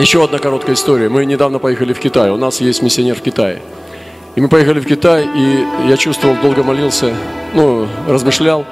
Еще одна короткая история. Мы недавно поехали в Китай. У нас есть миссионер в Китае. И мы поехали в Китай, и я чувствовал, долго молился, ну, размышлял,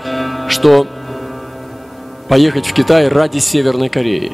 что поехать в Китай ради Северной Кореи.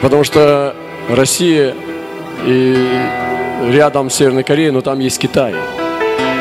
Потому что Россия и рядом с Северной Кореей, но там есть Китай.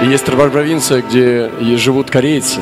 И есть провинция, где живут корейцы.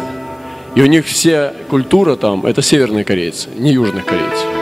И у них вся культура там, это северные корейцы, не южных корейцев.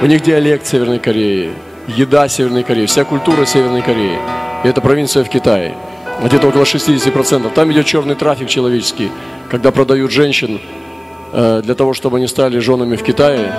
У них диалект Северной Кореи, еда Северной Кореи, вся культура Северной Кореи. И это провинция в Китае. Где-то около 60%. Там идет черный трафик человеческий, когда продают женщин э, для того, чтобы они стали женами в Китае,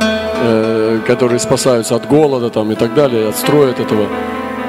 э, которые спасаются от голода там, и так далее, отстроят этого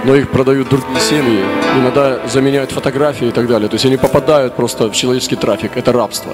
но их продают другие семьи, иногда заменяют фотографии и так далее. То есть они попадают просто в человеческий трафик. Это рабство.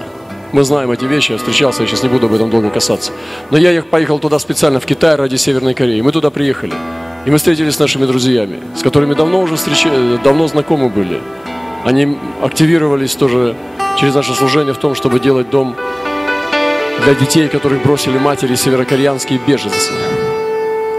Мы знаем эти вещи, я встречался, я сейчас не буду об этом долго касаться. Но я поехал туда специально, в Китай, ради Северной Кореи. Мы туда приехали. И мы встретились с нашими друзьями, с которыми давно уже встреча... давно знакомы были. Они активировались тоже через наше служение в том, чтобы делать дом для детей, которых бросили матери северокореанские беженцы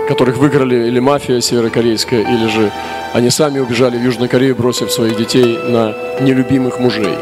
которых выиграли или мафия северокорейская, или же они сами убежали в Южную Корею, бросив своих детей на нелюбимых мужей.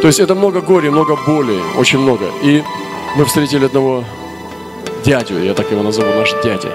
То есть это много горя, много боли, очень много. И мы встретили одного дядю, я так его назову, наш дядя.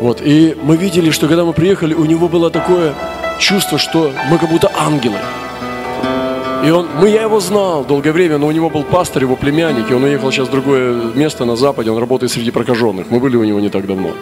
Вот, и мы видели, что когда мы приехали, у него было такое чувство, что мы как будто ангелы. И он, мы, я его знал долгое время, но у него был пастор, его племянник, и он уехал сейчас в другое место на Западе, он работает среди прокаженных. Мы были у него не так давно.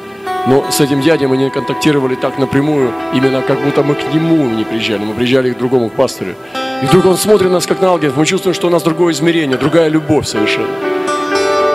Но с этим дядей мы не контактировали так напрямую, именно как будто мы к нему не приезжали, мы приезжали к другому, к пастору. И вдруг он смотрит на нас как на ангелов, мы чувствуем, что у нас другое измерение, другая любовь совершенно.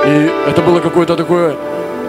И это было какое-то такое,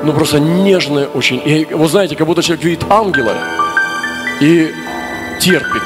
ну просто нежное очень. И вы знаете, как будто человек видит ангела и терпит,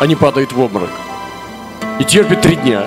а не падает в обморок и терпит три дня.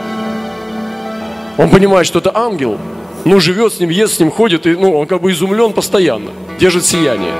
Он понимает, что это ангел, но живет с ним, ест с ним, ходит, и ну, он как бы изумлен постоянно, держит сияние.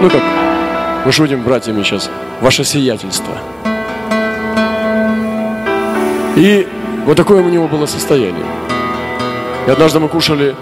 Ну как, мы шутим братьями сейчас, ваше сиятельство. И вот такое у него было состояние. И однажды мы кушали,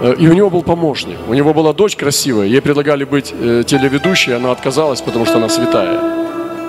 э, и у него был помощник. У него была дочь красивая, ей предлагали быть э, телеведущей, она отказалась, потому что она святая.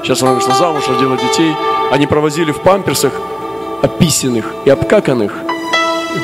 Сейчас она вышла замуж, родила детей – они провозили в памперсах описанных и обкаканных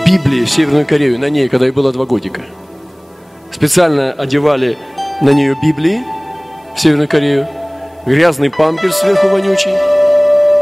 Библии в Северную Корею на ней, когда ей было два годика. Специально одевали на нее Библии в Северную Корею, грязный памперс сверху вонючий,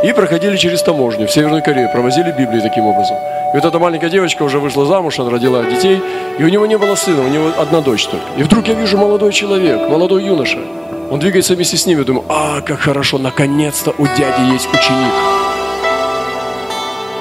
и проходили через таможню в Северную Корею, провозили Библии таким образом. И вот эта маленькая девочка уже вышла замуж, она родила детей, и у него не было сына, у него одна дочь только. И вдруг я вижу молодой человек, молодой юноша – он двигается вместе с ними. Думаю, а, как хорошо, наконец-то у дяди есть ученик.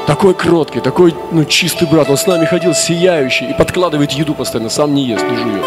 Такой кроткий, такой ну, чистый брат. Он с нами ходил сияющий и подкладывает еду постоянно. Сам не ест, не жует.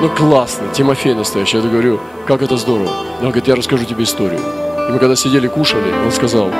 Ну классно, Тимофей настоящий. Я говорю, как это здорово. Он говорит, я расскажу тебе историю. И мы когда сидели, кушали, он сказал,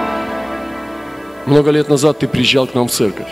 много лет назад ты приезжал к нам в церковь.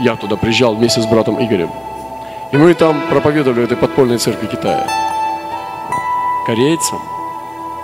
Я туда приезжал вместе с братом Игорем. И мы там проповедовали в этой подпольной церкви Китая корейцам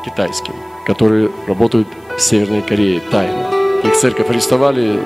китайским, которые работают в Северной Корее тайно. Их церковь арестовали,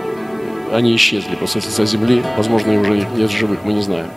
они исчезли просто со земли. Возможно, уже нет живых, мы не знаем.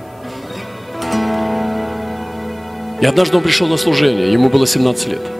И однажды он пришел на служение, ему было 17 лет.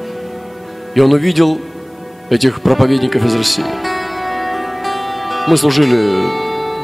И он увидел этих проповедников из России. Мы служили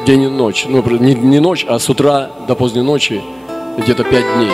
день и ночь, ну не, не ночь, а с утра до поздней ночи, где-то пять дней.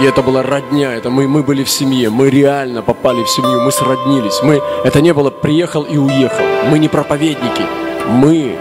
И это была родня, это мы, мы были в семье, мы реально попали в семью, мы сроднились. Мы, это не было приехал и уехал. Мы не проповедники, мы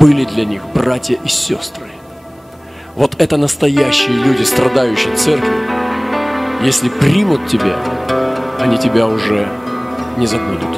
были для них братья и сестры. Вот это настоящие люди, страдающие церкви. Если примут тебя, они тебя уже не забудут.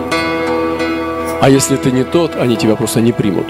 А если ты не тот, они тебя просто не примут.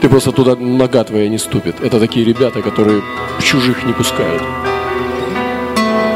Ты просто туда нога твоя не ступит. Это такие ребята, которые чужих не пускают.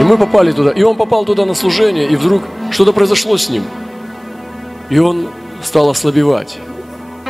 И мы попали туда. И он попал туда на служение, и вдруг что-то произошло с ним. И он стал ослабевать.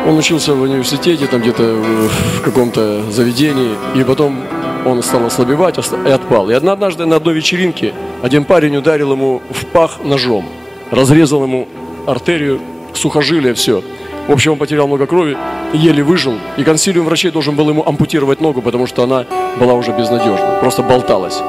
Он учился в университете, там где-то в каком-то заведении, и потом он стал ослабевать и отпал. И однажды на одной вечеринке один парень ударил ему в пах ножом, разрезал ему артерию, сухожилие, все. В общем, он потерял много крови, еле выжил. И консилиум врачей должен был ему ампутировать ногу, потому что она была уже безнадежна, просто болталась.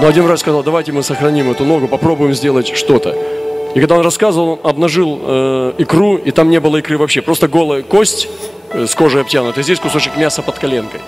Но один врач сказал, давайте мы сохраним эту ногу, попробуем сделать что-то. И когда он рассказывал, он обнажил э, икру, и там не было икры вообще. Просто голая кость э, с кожей обтянута, и здесь кусочек мяса под коленкой.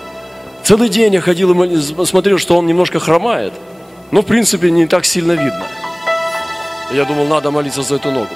Целый день я ходил и смотрел, что он немножко хромает, но в принципе не так сильно видно. Я думал, надо молиться за эту ногу.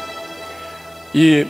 И,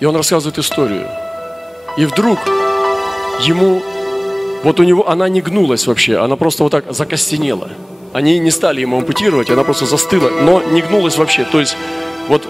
и он рассказывает историю. И вдруг ему, вот у него, она не гнулась вообще, она просто вот так закостенела. Они не стали ему ампутировать, она просто застыла, но не гнулась вообще. То есть вот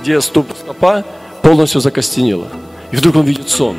где стоп, стопа полностью закостенела. И вдруг он видит сон.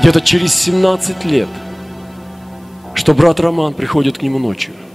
Где-то через 17 лет, что брат Роман приходит к нему ночью –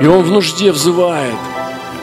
и он в нужде взывает,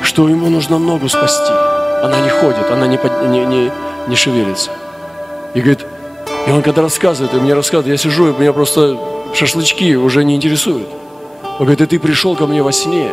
что ему нужно ногу спасти. Она не ходит, она не, не, не, не шевелится. И говорит, и он когда рассказывает, и мне рассказывает, я сижу, и меня просто шашлычки уже не интересуют. Он говорит, и ты пришел ко мне во сне,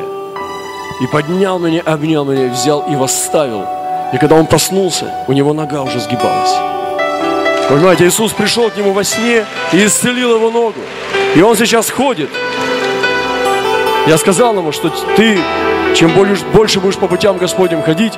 и поднял меня, обнял меня, взял и восставил. И когда он проснулся, у него нога уже сгибалась. Понимаете, Иисус пришел к нему во сне и исцелил его ногу. И он сейчас ходит, я сказал ему, что ты, чем больше будешь по путям Господним ходить,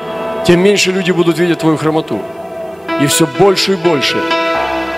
тем меньше люди будут видеть твою хромоту. И все больше и больше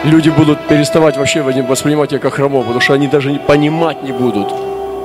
люди будут переставать вообще воспринимать тебя как хромого, потому что они даже понимать не будут,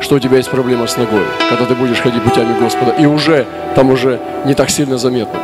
что у тебя есть проблема с ногой, когда ты будешь ходить путями Господа. И уже там уже не так сильно заметно.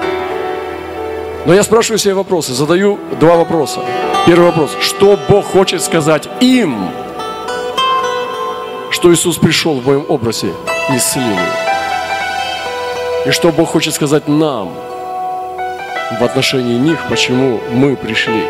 Но я спрашиваю себе вопросы, задаю два вопроса. Первый вопрос. Что Бог хочет сказать им? Что Иисус пришел в моем образе и исцелил И что Бог хочет сказать нам в отношении них, почему мы пришли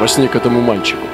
во сне к этому мальчику,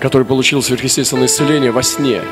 который получил сверхъестественное исцеление во сне,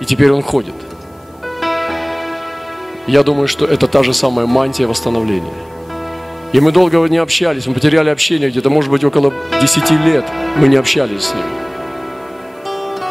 и теперь он ходит. Я думаю, что это та же самая мантия восстановления. И мы долго не общались, мы потеряли общение где-то, может быть, около 10 лет мы не общались с ним.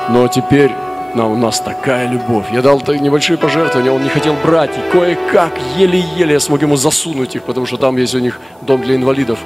Но теперь но у нас такая любовь. Я дал небольшие пожертвования, он не хотел брать. И кое-как, еле-еле я смог ему засунуть их, потому что там есть у них дом для инвалидов,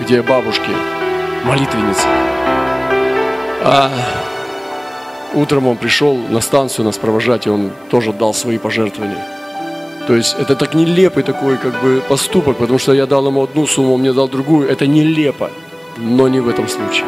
где бабушки, молитвенницы. А утром он пришел на станцию нас провожать, и он тоже дал свои пожертвования. То есть это так нелепый такой как бы поступок, потому что я дал ему одну сумму, он мне дал другую. Это нелепо, но не в этом случае.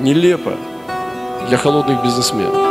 Нелепо для холодных бизнесменов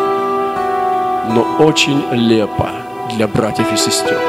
но очень лепо для братьев и сестер.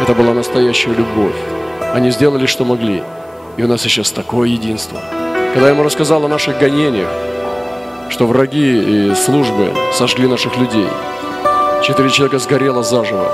Это была настоящая любовь. Они сделали, что могли. И у нас сейчас такое единство. Когда я ему рассказал о наших гонениях, что враги и службы сожгли наших людей, четыре человека сгорело заживо.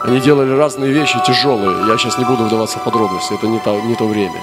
Они делали разные вещи тяжелые. Я сейчас не буду вдаваться в подробности, это не то, не то время.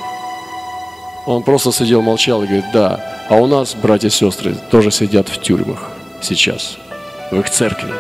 Он просто сидел, молчал и говорит, да, а у нас, братья и сестры, тоже сидят в тюрьмах сейчас в их церкви.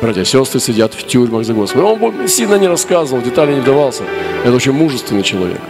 Братья и сестры сидят в тюрьмах за Господа. Он сильно не рассказывал, детали не вдавался. Это очень мужественный человек.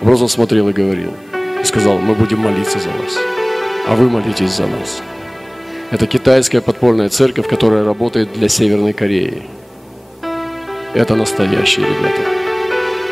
Он просто смотрел и говорил. И сказал, мы будем молиться за вас, а вы молитесь за нас. Это китайская подпольная церковь, которая работает для Северной Кореи. Это настоящие ребята.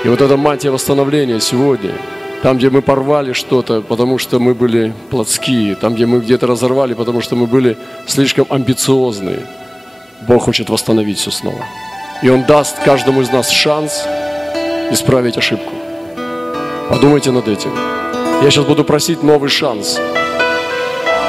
И вот эта мантия восстановления сегодня – там, где мы порвали что-то, потому что мы были плотские, там, где мы где-то разорвали, потому что мы были слишком амбициозные, Бог хочет восстановить все снова. И Он даст каждому из нас шанс исправить ошибку. Подумайте над этим. Я сейчас буду просить новый шанс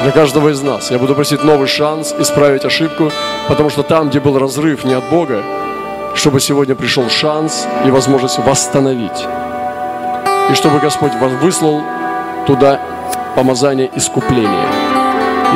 для каждого из нас. Я буду просить новый шанс исправить ошибку, потому что там, где был разрыв не от Бога, чтобы сегодня пришел шанс и возможность восстановить и чтобы Господь вас выслал туда помазание искупления.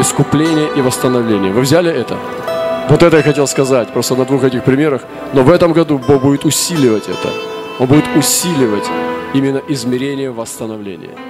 Искупление и восстановление. Вы взяли это? Вот это я хотел сказать, просто на двух этих примерах. Но в этом году Бог будет усиливать это. Он будет усиливать именно измерение восстановления.